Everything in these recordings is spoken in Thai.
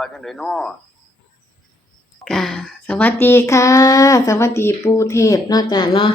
ว่าจังได๋น้อค่ะสวัสดีค่ะ สวัสดีปูเทพเนาะจ้ะเนาะ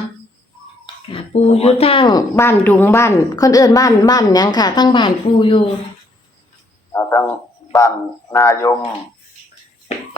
ค่ะปูอยู่ทางบ้านดุงบ้าน คนอื่นบ้านบ้านหยังค่ะทั้งบ้านปูอยู่อ่าทั้งบ้านนายม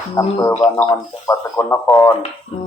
อือำมเภอวานอนจังหวัดสกลนครอ๋อ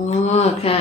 ค่ะ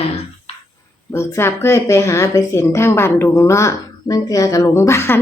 เบิกทราบเคยไปหาไปเสินทางบ้านดุงเนาะนั่นคือกับหลงบ้าน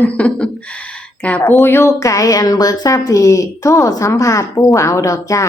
ค่ะปูอยู่ไกลอันเบิกทราบสิโทรสัมภาษณ์ปูเอาดอกจ้า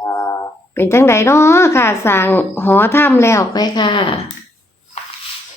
อ่าเป็นจังใดเนาะค่ะสั่งหอถ้ำแล้วไปค่ะ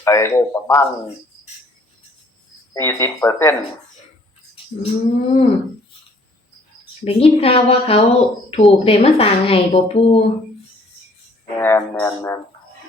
ไปได้ประมาณ40%อืมได้ยินข่าวว่าเขาถูกได้มาสั่งให้บ่ปูแม่นแม่นแม่น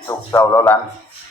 สุกเจ้าแล้วหลัน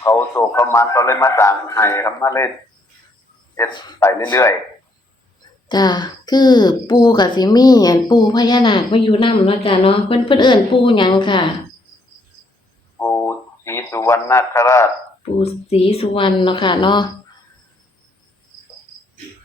เขาโศกเขามันเขาเลยมาสั่งให้ครับมาเลย เฮ็ดไปเรื่อยจ้ะคือปูกับสิมีอันปูพญานาคมาอยู่นำเนาะจ้ะเนาะเพิ่นเพิ่นเอิ้นปูหยังค่ะ ๆปู่ศรีสุวรรณนาคราชปูศรีสุวรรณเนาะค่ะเนาะ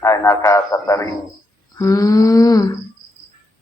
ไอ้นาคาสัตตริงอืม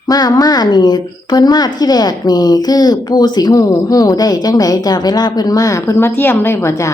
มามานี่ เพิ่นมาที่แรกนี่ คือปูสิหูหูได้จังไดจ้ะเวลาเพิ่นมาเพิ่นมาเที่ยมได้บ่จ้ะ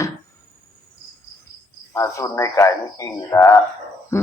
มาสุนในไก่นี่จริงนี่ล่ะอื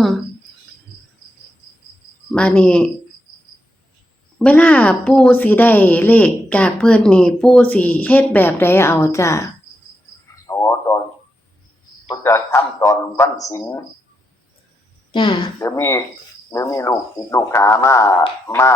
มมานี่เวลาปูสิได้เลขจากเพิ่นนี่ปูสิเฮ็ดแบบใดเอาจ้ะโอ้ตอนก็จะทำตอนวันศีลจ้ะหรือมีหรือมีลูกศิษย์ลูกหามามา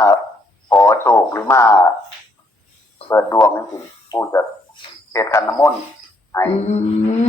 ขอโชคหรือมาเปิดดวงนี่สิผู้จะเทศคันน้ำมนต์ ให้อื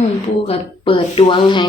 มปูก็เปิดดวงให้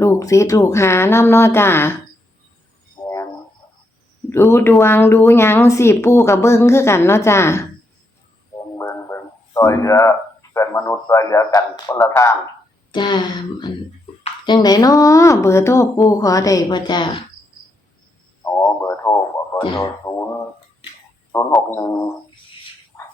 ลูกศิษย์ลูกหานำเนาะจ้ะแม่นดูดวงดูหยังสิปูก็เบิ่งคือกันเนาะจ้ะเบิ่งเบิ่งเบิ่งซอยเหลือเพื่อนมนุษย์ซอยเหลือกันคนละทางจ้ะอันจังไดเนาะเบอร์โทรปูขอได้บ่จ้ะอ๋อเบอร์โทรบ่เบอร์โทรศูนย์ศูนย์หกหนึ่ง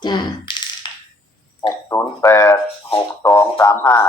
จ้ะ หกศูนย์แปดหกสองสาม ห้า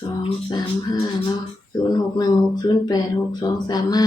สองสามห้าเนาะศูนย์หกหนึ่งหกศูนย์แปดหกสองสามห้า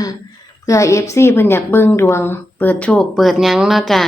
เพื่อเอฟซีเพิ่นอยากเบิ่งดวง เปิดโชคเปิดหยังเนาะจ้ะ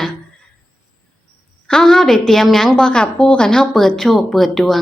เฮาเฮาได้เตรียมหยังบ่ครับปู่คันเฮาเปิดโชคเปิดดวง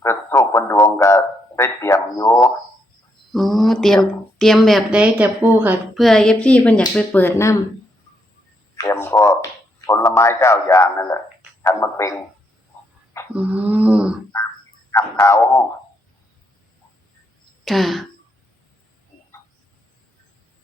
เพื่อโชคบนดวงก็ได้เตรียมอยู่อ๋อเตรียมเตรียมแบบใดจะปู่ค่ะ เพื่อเอฟซีเพิ่นอยากไปเปิดนํเตรียมก็ผลไม้เก้าอย่างนั่นแหละ ทันมาเป็นอืมน้ำขาวค่ะ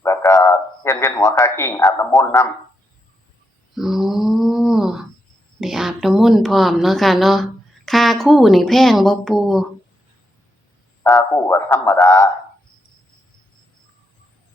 แล้วก็เทียนเวียนหัวคากิ้งอาบน้ำมนต์น้โอ้ได้อาบน้ำมนต์พร้อมเนาะค่ะเนาะค่าคู่นี่แพงบ่ปู่ำตาคู่กับธรรมดา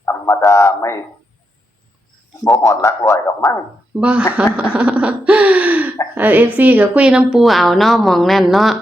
ธรรมดาไม่ บ่หอดหลักร้อยดอกมั้งบ่เออฟซีก็คุยน้ำปูเอาเนาะหมองนั่นเนาะ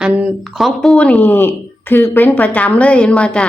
อันของปูนี่ถือเป็นประจำเลยเห็นบ่จ้ะ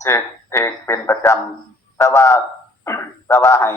เทกเทกเป็นประจำแต่ว่าแต่ว่าให้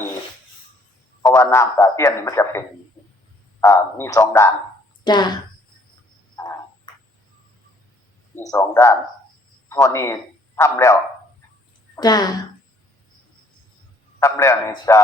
เพราะว่าน้ำตาเทียนนี่มันจะเป็นอ่ามีสองด้านจ้ะมีสองด้านงวดนี้ทำแล้ว จ้ะทำแล้วนี่จะ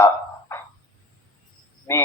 มี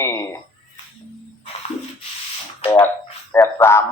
แปดแปดสาม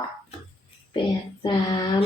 แปดสาม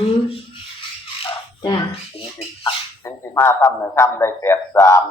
จ้ะถึงสิบถึงสิบห้าทำเนี่ยทำได้แปดสาม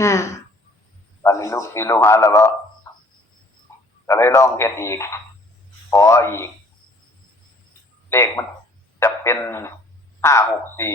ค่ะตอนนี้ลูกพี่ลูกหาแล้วก็ก็เลยลองเฮ็ดอีกขออีก เลขมันจะเป็นห้าหกสี่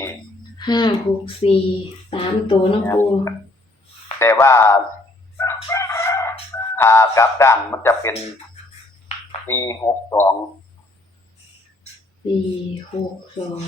ห้าหกสี่สามตัวเนาะปูแต่ว่าถ้ากลับด้านมันจะเป็นสี่หกสองสี่หกสอง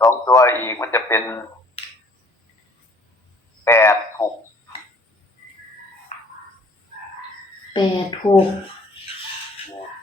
สองตัวอีกมันจะเป็นแปดหกแปดหก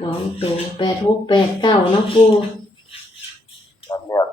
สองตัวแปดหกแปดเก้าเนาะปูตอน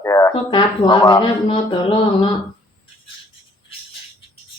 เนี้ยจะก็กลับหัวไปนับเนาะตัวร่องเนาะ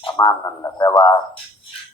ประมาณนั้นแหละแต่ว่า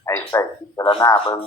ให้ใส่พิจารณาเบิ่ง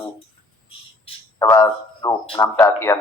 แต่ว่าลูกน้ำตาเทียน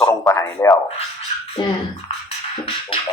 ส่งไปให้แล้วจ้าส่งไป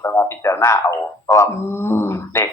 แต่ว่าพิจารณาเอาเพราะว่าอ๋อเด็ก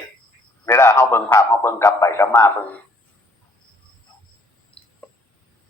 เวลาเฮาเบิ่งภาพเฮาเบิ่งกลับไปกลับมาเบิ่ง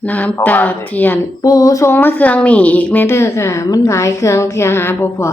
น้ำตาเทียน ปูทรงมาเครื่องนี่อีกแม่เด้อค่ะ มันหลายเครื่องเทียหาบ่พอ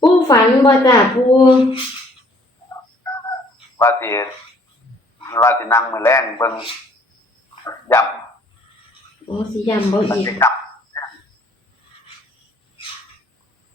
ปูฝันบ่จ้าปูว่าสิว่าสินั่งมือแรงเบิ่งย่ำโอ้สิย้ำบ่มันอีกสิกลับ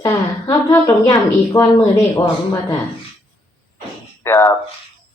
จ้าเฮาเฮาต้องย้ำอีกก่อนมื้อเลขออกบ่จ้าเดี๋ยว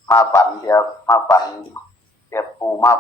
มาฝันเดี๋ยวมาฝัน เดี๋ยวปูมา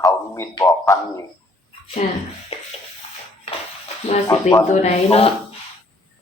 เขานิมิตบอกฝันอีกค่ะว่าสิเป็นตัวใดเนาะ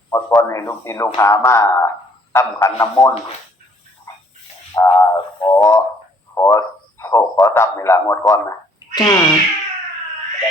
เมื่อก่อนนี่ลูกศิษย์ลูกหามาทำขันน้ำมนต์อ่าขอขอโชคขอทรัพย์นี่ล่ะงวดก่อนนะจ้าได้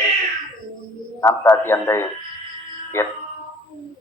น้ำตาเทียนได้เก็ด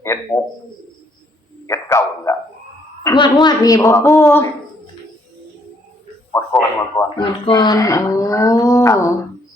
เก็ดมุกเก็ดเก่านี่ล่ะงวดงวดนี่บ่ปูหม ดก่อนหมดก่อนงวดก่อนโอ้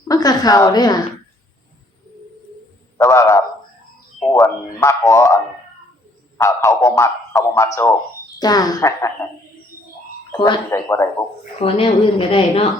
มันก็เข้าเด้อแต่ว่าครับผู้อันมากขออันถ้าเขาบ่มักเขาบ่มักโชคจ้าขอจะมีใดบ่ได้ปุ๊บขอแนวอื่นก็ได้เนาะ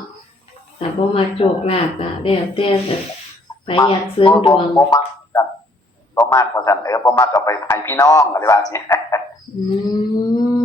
แต่บ่มาโจกลาบก็แล้วแต่จะไปอยากเสริมดวงบ่มักกันบ่มักว่าซั่นเออบ่มักก็ไปให้พี่น้องอะไรว่าสิอืม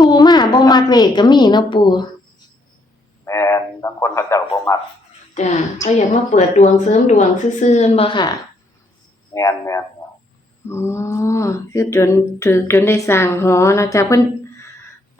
ผู้มาบ่มักเลขก็มีเนาะปู่แม่นบางคนเขาเจ้าบ่มักจ้าก็อยากมาเปิดดวงเสริมดวงซื่อๆบ่ค่ะแม่นแม่นอ๋อคือจนถือจนได้สร้างหอเนาะจ้ะเพิ่น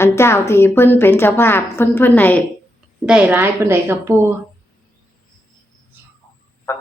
อันเจ้าที่เพิ่นเป็นเจ้าภาพเพิ่นเพิ่นไหนได้หลายปานใดกับปู่เพิ่น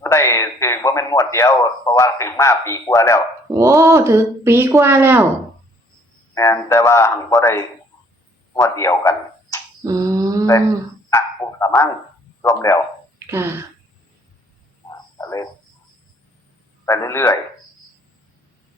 บ่ได้ถือบ่แม่นงวดเดียว เพราะว่าถือมาปีกว่าแล้ว โอ้ถือปีกว่าแล้ว แม่นแต่ว่าหังบ่ได้งวดเดียวกัน อืมอะผู้สามังรวมแล้วค่ะ ก็เลยไปเรื่อย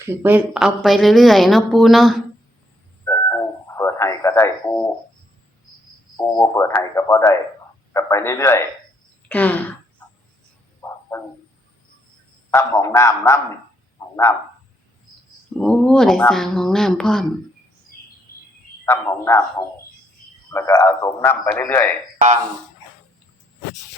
คือไปเอาไปเรื่อยๆเนาะปู่เนาะๆเปิดผู้เปิดให้ก็ได้ผู้ผู้บ่เปิดให้ก็บ่ได้ก็ไปเรื่อยๆ ค่ะเพิ่นตั้มของน้ำน้ำของน้ โอ้ได้สร้างห้องน้ำพร้อมำตั้มของน้ำของแล้วก็อาสมน้ำไปเรื่อยๆทาง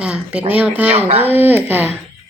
ค่ะ เป็นแนวทางเด้อค่ะ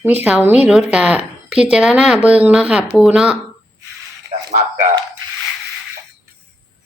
มีเขามีรถกะพิจารณาเบิ่งเนาะค่ะ ปูเนาะจากมักกับ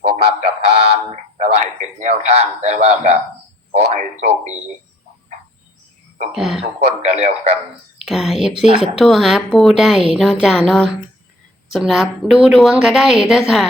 บ่มักกับทาน แต่ว่าให้เป็นแนวทาง แต่ว่าก็ขอให้โชคดีทุกคนทุกคนก็แล้วกันค่ะ FC ก็โทรหาปูได้เนาะจ้าเนาะ สำหรับดูดวงก็ได้เด้อค่ะ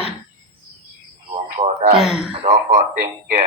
หลวงก็ได้จ้ะดอกก็เต็มแก่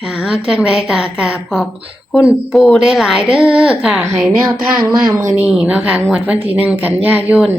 ค่ะเอาจังไดกะกะขอบคุณปูได้หลายเด้อค่ะให้แนวทางมามื้อนี้เนาะค่ะ งวดวันที่หนึ่งกันยายน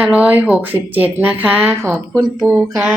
2567นะคะ ขอบคุณปูค่ะ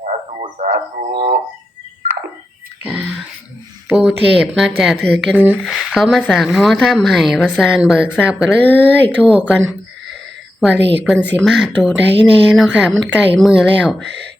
สาธุสาธุค่ะ ปูเทพเนอกจากถือกัน เขามาสั่งฮ้อถ้ำให้ว่าซานเบิกทราบกันเลยโทรกันวาเลขเพิ่นสิมาตัวใดแน่เนาะค่ะ มันใกล้มือแล้ว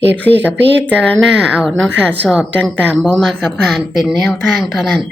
เอฟซีกับพี่จารณาเอาเนาะค่ะ สอบจังตามบ่มากับผ่านเป็นแนวทางเท่านั้น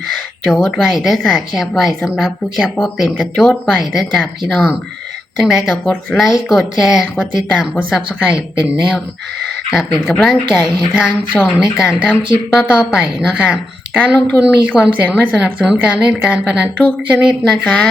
โจทย์ไว้เด้อค่ะ แคปไว้สำหรับผู้แคปบ่เป็นก็โจทย์ไว้เด้อจ้าพี่น้อง จังใดก็กดไลค์กดแชร์ กดติดตามกด Subscribe เป็นแนวค่ะเป็นกำลังใจให้ทางช่องในการทำคลิปต่อๆไปนะคะ การลงทุนมีความเสี่ยงไม่สนับสนุนการเล่นการพนันทุกชนิดนะคะ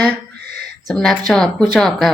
สำหรับชอบผู้ชอบก็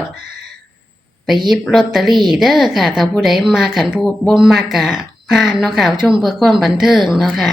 ไปยิบลอตเตอรี่เด้อค่ะ ถ้าผู้ใดมาขันผู้บ่มมากกะผ่านเนาะค่ะชมเพื่อความบันเทิงเนาะค่ะ